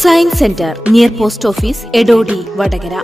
Science centre near post office Edodi Vadakara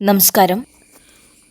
നമസ്കാരം.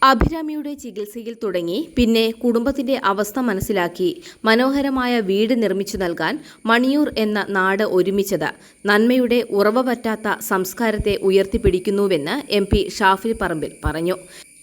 അഭിരാമിയുടെ ചികിത്സയിൽ തുടങ്ങി പിന്നെ കുടുംബത്തിന്റെ അവസ്ഥ മനസ്സിലാക്കി മനോഹരമായ വീട് നിർമ്മിച്ചു നൽകാൻ മണിയൂർ എന്ന നാട് ഒരുമിച്ചത്. നന്മയുടെ ഉറവ പറ്റാത്ത സംസ്കാരത്തെ ഉയർത്തിപ്പിടിക്കുന്നുവെന്ന് എം പി ഷാഫിൽ പറമ്പിൽ പറഞ്ഞു.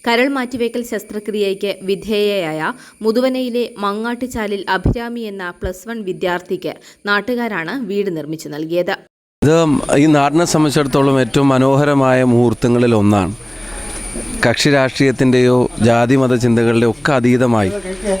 കരൾ മാറ്റിവെക്കൽ ശസ്ത്രക്രിയയ്ക്ക് വിധേയയായ മുതുവനയിലെ മങ്ങാട്ടുചാലിൽ അഭിരാമി എന്ന പ്ലസ് വൺ വിദ്യാർത്ഥിക്ക് നാട്ടുകാരാണ് വീട് നിർമ്മിച്ചു നൽകിയത്. ഇത് ഈ നാടിനെ സംബന്ധിച്ചിടത്തോളം ഏറ്റവും മനോഹരമായ മുഹൂർത്തങ്ങളിൽ ഒന്നാണ്. കക്ഷി രാഷ്ട്രീയത്തിന്റെയോ ജാതി മത ചിന്തകളുടെയോ ഒക്കെ അതീതമായി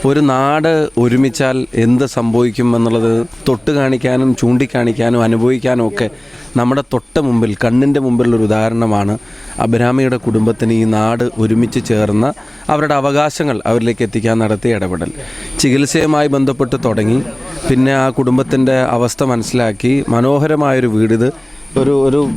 ഒരു നാട് ഒരുമിച്ചാൽ എന്ത് സംഭവിക്കും എന്നുള്ളത് തൊട്ട് കാണിക്കാനും ചൂണ്ടിക്കാണിക്കാനും അനുഭവിക്കാനും ഒക്കെ നമ്മുടെ തൊട്ട മുമ്പിൽ കണ്ണിന്റെ മുമ്പിലുള്ളൊരു ഉദാഹരണമാണ് അബ്രാമിയുടെ കുടുംബത്തിന് ഈ നാട് ഒരുമിച്ച് ചേർന്ന അവരുടെ അവകാശങ്ങൾ അവരിലേക്ക് എത്തിക്കാൻ നടത്തിയ ഇടപെടൽ. ചികിത്സയുമായി ബന്ധപ്പെട്ട് തുടങ്ങി. പിന്നെ ആ കുടുംബത്തിന്റെ അവസ്ഥ മനസ്സിലാക്കി. മനോഹരമായൊരു വീടിത് ഒരു ഒരു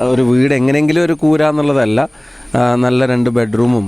ഒരു വീട് എങ്ങനെയെങ്കിലും ഒരു കൂര എന്നുള്ളതല്ല. ആ, നല്ല രണ്ട് ബെഡ്റൂമും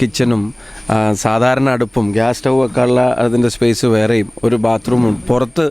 കിച്ചനും സാധാരണ അടുപ്പും ഗ്യാസ് സ്റ്റൗ ഒക്കെ ഉള്ള അതിന്റെ സ്പേസ് വേറെയും ഒരു ബാത്റൂമും പുറത്ത്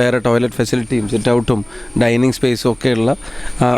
വേറെ ടോയ്ലറ്റ് ഫെസിലിറ്റിയും സിറ്റ് ഔട്ടും ഡൈനിങ് സ്പേസും ഒക്കെയുള്ള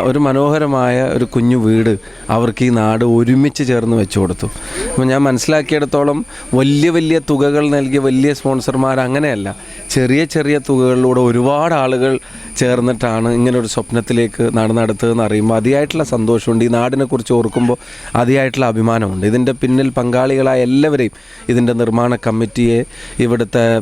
ഒരു മനോഹരമായ ഒരു കുഞ്ഞു വീട് അവർക്ക് ഈ നാട് ഒരുമിച്ച് ചേർന്ന് വെച്ചു കൊടുത്തു. അപ്പം ഞാൻ മനസ്സിലാക്കിയിടത്തോളം വലിയ വലിയ തുകകൾ നൽകിയ വലിയ സ്പോൺസർമാർ അങ്ങനെയല്ല ചെറിയ ചെറിയ തുകകളിലൂടെ ഒരുപാട് ആളുകൾ ചേർന്നിട്ടാണ് ഇങ്ങനൊരു സ്വപ്നത്തിലേക്ക് നാട് നടത്തുകയെന്ന് അറിയുമ്പോൾ അതിയായിട്ടുള്ള സന്തോഷമുണ്ട്. ഈ നാടിനെക്കുറിച്ച് ഓർക്കുമ്പോൾ അതിയായിട്ടുള്ള അഭിമാനമുണ്ട്. ഇതിന്റെ പിന്നിൽ പങ്കാളികളായ എല്ലാവരെയും ഇതിന്റെ നിർമ്മാണ കമ്മിറ്റിയെ ഇവിടുത്തെ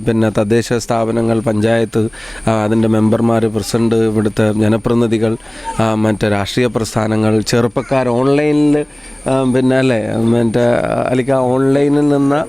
പിന്നെ തദ്ദേശ സ്ഥാപനങ്ങൾ പഞ്ചായത്ത് അതിന്റെ മെമ്പർമാർ പ്രസിഡന്റ് ഇവിടുത്തെ ജനപ്രതിനിധികൾ മറ്റ് രാഷ്ട്രീയ പ്രസ്ഥാനങ്ങൾ ചെറുപ്പക്കാർ ഓൺലൈനിൽ പിന്നെ അല്ലേ മറ്റേ അല്ലെങ്കിൽ ഓൺലൈനിൽ നിന്ന്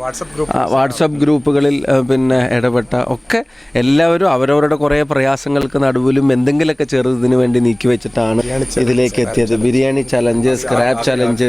വാട്സപ്പ് ഗ്രൂപ്പുകളിൽ പിന്നെ ഇടപെട്ട ഒക്കെ എല്ലാവരും അവരവരുടെ കുറേ പ്രയാസങ്ങൾക്ക് നടുവിലും എന്തെങ്കിലുമൊക്കെ ചെറുതിന് വേണ്ടി നീക്കി വെച്ചിട്ടാണ് ഇതിലേക്ക് എത്തിയത്. ബിരിയാണി ചലഞ്ച് സ്ക്രാപ്പ് ചലഞ്ച്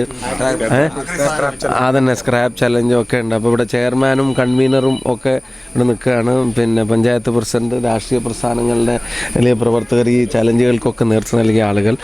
അതന്നെ സ്ക്രാപ്പ് ചലഞ്ചും ഒക്കെ ഉണ്ട്. അപ്പോൾ ഇവിടെ ചെയർമാനും കൺവീനറും ഒക്കെ ഇവിടെ നിൽക്കുകയാണ്. പിന്നെ പഞ്ചായത്ത് പ്രസിഡന്റ് രാഷ്ട്രീയ പ്രസ്ഥാനങ്ങളുടെ അല്ലെങ്കിൽ പ്രവർത്തകർ ഈ ചലഞ്ചുകൾക്കൊക്കെ നേതൃത്വം നൽകിയ ആളുകൾ.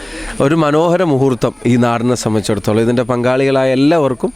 ഒരു മനോഹര മുഹൂർത്തം ഈ നാടിനെ സംബന്ധിച്ചിടത്തോളം. ഇതിന്റെ പങ്കാളികളായ എല്ലാവർക്കും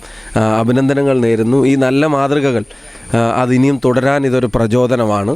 അഭിനന്ദനങ്ങൾ നേരുന്നു. ഈ നല്ല മാതൃകകൾ അതിനിയും തുടരാൻ ഇതൊരു പ്രചോദനമാണ്.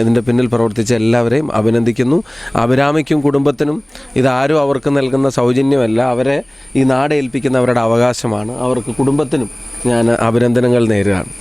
ഇതിന്റെ പിന്നിൽ പ്രവർത്തിച്ച എല്ലാവരെയും അഭിനന്ദിക്കുന്നു. അഭിരാമിക്കും കുടുംബത്തിനും ഇതാരും അവർക്ക് നൽകുന്ന സൗജന്യമല്ല. അവരെ ഈ നാട് ഏൽപ്പിക്കുന്ന അവരുടെ അവകാശമാണ്. അവർക്ക് കുടുംബത്തിനും ഞാൻ അഭിനന്ദനങ്ങൾ നേരുകയാണ്.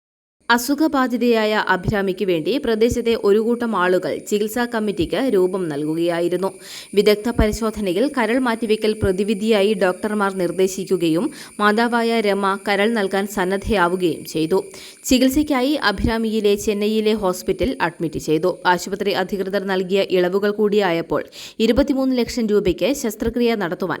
അസുഖബാധിതയായ അഭിരാമിക്ക് വേണ്ടി പ്രദേശത്തെ ഒരു കൂട്ടം ആളുകൾ ചികിത്സാ കമ്മിറ്റിക്ക് രൂപം നൽകുകയായിരുന്നു. വിദഗ്ധ പരിശോധനയിൽ കരൾ മാറ്റിവെക്കൽ പ്രതിവിധിയായി ഡോക്ടർമാർ നിർദ്ദേശിക്കുകയും മാതാവായ രമ കരൾ നൽകാൻ സന്നദ്ധയാവുകയും ചെയ്തു. ചികിത്സയ്ക്കായി അഭിരാമിയിലെ ചെന്നൈയിലെ ഹോസ്പിറ്റൽ അഡ്മിറ്റ് ചെയ്തു. ആശുപത്രി അധികൃതർ നൽകിയ ഇളവുകൾ കൂടിയായപ്പോൾ ഇരുപത്തിമൂന്ന് ലക്ഷം രൂപയ്ക്ക് ശസ്ത്രക്രിയ നടത്തുവാൻ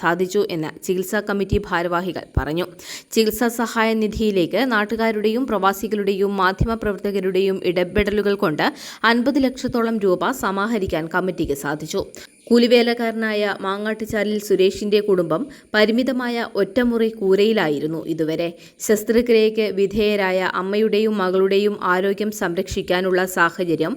സാധിച്ചു എന്ന് ചികിത്സാ കമ്മിറ്റി ഭാരവാഹികൾ പറഞ്ഞു. ചികിത്സാ സഹായ നിധിയിലേക്ക് നാട്ടുകാരുടെയും പ്രവാസികളുടെയും മാധ്യമപ്രവർത്തകരുടെയും ഇടപെടലുകൾ കൊണ്ട് അൻപത് ലക്ഷത്തോളം രൂപ സമാഹരിക്കാൻ കമ്മിറ്റിക്ക് സാധിച്ചു. കൂലിവേലക്കാരനായ മാങ്ങാട്ടുചാലിൽ സുരേഷിന്റെ കുടുംബം പരിമിതമായ ഒറ്റമുറി കൂരയിലായിരുന്നു ഇതുവരെ. ശസ്ത്രക്രിയയ്ക്ക് വിധേയരായ അമ്മയുടെയും മകളുടെയും ആരോഗ്യം സംരക്ഷിക്കാനുള്ള സാഹചര്യം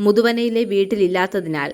മുതുവനയിലെ വീട്ടിലില്ലാത്തതിനാൽ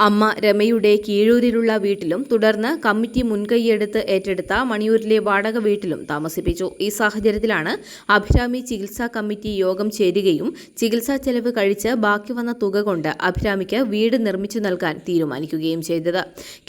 അമ്മ രമയുടെ കീഴൂരിലുള്ള വീട്ടിലും തുടർന്ന് കമ്മിറ്റി മുൻകൈയെടുത്ത് ഏറ്റെടുത്ത മണിയൂരിലെ വാടക വീട്ടിലും താമസിപ്പിച്ചു. ഈ സാഹചര്യത്തിലാണ് അഭിരാമി ചികിത്സാ കമ്മിറ്റി യോഗം ചേരുകയും ചികിത്സാ ചെലവ് കഴിച്ച് ബാക്കി വന്ന തുക കൊണ്ട് അഭിരാമിക്ക് വീട് നിർമ്മിച്ചു നൽകാൻ തീരുമാനിക്കുകയും ചെയ്തത്.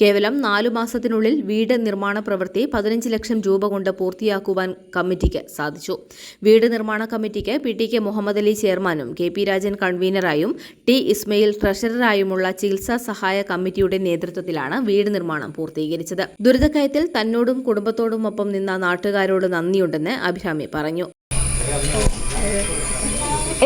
കേവലം നാലു മാസത്തിനുള്ളിൽ വീട് നിർമ്മാണ പ്രവൃത്തി പതിനഞ്ച് ലക്ഷം രൂപ കൊണ്ട് പൂർത്തിയാക്കുവാൻ കമ്മിറ്റിക്ക് സാധിച്ചു. വീട് നിർമ്മാണ കമ്മിറ്റിക്ക് P T K Muhammad Ali ചെയർമാനും കെ പി രാജൻ കൺവീനറായും ടി ഇസ്മയിൽ ട്രഷററായുമുള്ള ചികിത്സാ സഹായ കമ്മിറ്റിയുടെ നേതൃത്വത്തിലാണ് വീട് നിർമ്മാണം പൂർത്തീകരിച്ചത്. ദുരിതക്കയത്തിൽ തന്നോടും കുടുംബത്തോടുമൊപ്പം നിന്ന നാട്ടുകാരോട് നന്ദിയുണ്ടെന്ന് അഭിരാമി പറഞ്ഞു.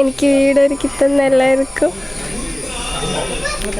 എനിക്ക് വീട് ഒരുക്കി തന്ന എല്ലാവർക്കും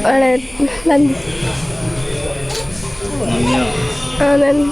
വളരെ നന്ദി. ആ നന്ദി.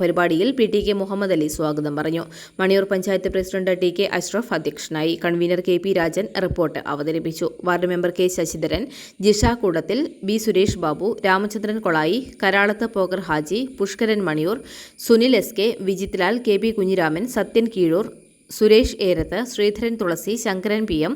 പരിപാടിയിൽ P T K Muhammad Ali സ്വാഗതം പറഞ്ഞു. Maniyur panchayat president T K Ashraf അധ്യക്ഷനായി convener K P Rajan report അവതരിപ്പിച്ചു. Ward member K Sasidharan Jisha Koodathil B Suresh Babu Ramachandran Kolayi Karalath Pokar Haji Pushkaran Maniyur Sunil S K Vijithlal K P Kunhiraman Sathyan Keezhur Suresh Erath Sreedharan Thulasi Sankaran P M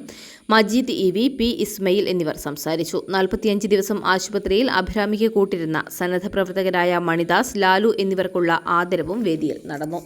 Majeed E V P Ismail എന്നിവർ സംസാരിച്ചു. നാൽപ്പത്തിയഞ്ച് ദിവസം ആശുപത്രിയിൽ അഭിരാമിക്ക് കൂട്ടിരുന്ന സന്നദ്ധ പ്രവർത്തകരായ മണിദാസ് ലാലു എന്നിവർക്കുള്ള ആദരവും വേദിയിൽ നടന്നു.